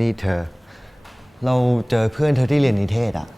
นี่เธอ เราเจอเพื่อนเธอที่เรียนนิเทศอะ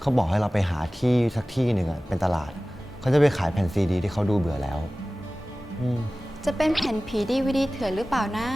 เขาบอกให้เราไปหาที่สักที่หนึ่งอะเป็นตลาด เขาจะไปขายแผ่นซีดี ที่เขาดูเบื่อแล้วจะเป็นแผ่นผีดีวดีเถื่อนหรือเปล่านะ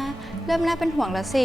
เริ่มน่าเป็นห่วงแล้วสิ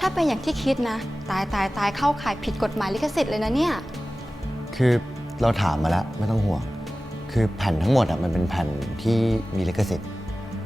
ถ้าเป็นอย่างที่คิดนะ ตายตายตายเข้าข่ายผิดกฎหมายลิขสิทธิ์เลยนะเนี่ย คือเราถามมาแล้วไม่ต้องห่วง คือแผ่นทั้งหมดอะมันเป็นแผ่นที่มีลิขสิทธิ์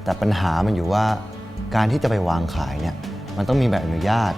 แต่ปัญหามันอยู่ว่าการที่จะไปวางขายเนี่ย มันต้องมีใบอนุญาต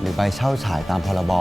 หรือใบเช่าฉายตามพรบ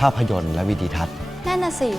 ภาพยนตร์และวิดีทัศน์ นั่นน่ะสิ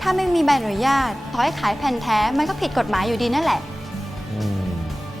ถ้าไม่มีใบอนุญาตต่อให้ขายแผ่นแท้มันก็ผิดกฎหมายอยู่ดีนั่นแหละ อืม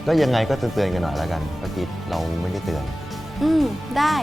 ก็ยังไงก็เตือนๆกันหน่อยแล้วกันเมื่อกี้เราไม่ได้เตือน อืม ได้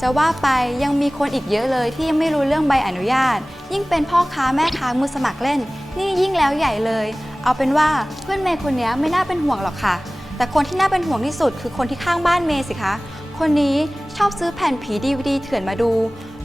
จะว่าไปยังมีคนอีกเยอะเลยที่ยังไม่รู้เรื่องใบอนุญาต ยิ่งเป็นพ่อค้าแม่ค้ามือสมัครเล่น นี่ยิ่งแล้วใหญ่เลย เอาเป็นว่าเพื่อนเมย์คนนี้ไม่น่าเป็นห่วงหรอกค่ะ แต่คนที่น่าเป็นห่วงที่สุดคือคนที่ข้างบ้านเมย์สิคะ คนนี้ชอบซื้อแผ่นผีดีวดีเถื่อนมาดู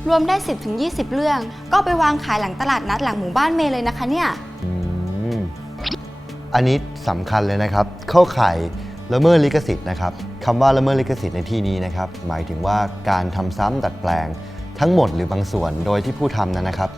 รวมได้ 10-20 เรื่อง ก็ไปวางขายหลังตลาดนัดหลังหมู่บ้านเมย์เลยนะคะเนี่ยอืมอันนี้สำคัญเลยนะครับ เข้าข่ายละเมิดลิขสิทธิ์นะครับคำว่าละเมิดลิขสิทธิ์ในที่นี้นะครับ หมายถึงว่าการทำซ้ำดัดแปลง ทั้งหมดหรือบางส่วนโดยที่ผู้ทำนั้นนะครับ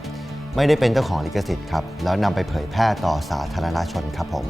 ไม่ได้เป็นเจ้าของลิขสิทธิ์ครับแล้วนำไปเผยแพร่ต่อสาธารณชนครับผม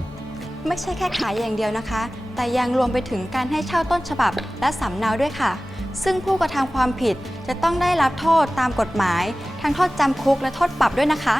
ไม่ใช่แค่ขายอย่างเดียวนะคะ แต่ยังรวมไปถึงการให้เช่าต้นฉบับและสำเนาด้วยค่ะ ซึ่งผู้กระทำความผิดจะต้องได้รับโทษตามกฎหมาย ทั้งโทษจำคุกและโทษปรับด้วยนะคะ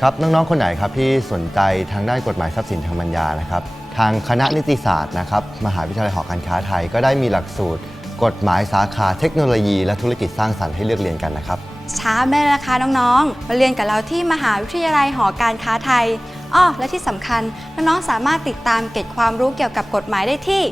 ครับน้องๆคนไหนครับที่สนใจทางด้านกฎหมายทรัพย์สินทางปัญญานะครับ ทางคณะนิติศาสตร์นะครับมหาวิทยาลัยหอการค้าไทยก็ได้มีหลักสูตร กฎหมายสาขาเทคโนโลยี และธุรกิจสร้างสรรค์ให้เลือกเรียนกันนะครับช้าไม่ได้นะคะน้องๆ มาเรียนกับเราที่มหาวิทยาลัยหอการค้าไทย อ้อและที่สำคัญน้องๆสามารถติดตามเก็บความรู้เกี่ยวกับกฎหมายได้ที่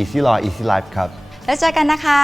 Easy Law Easy Life ครับ แล้วเจอกันนะคะ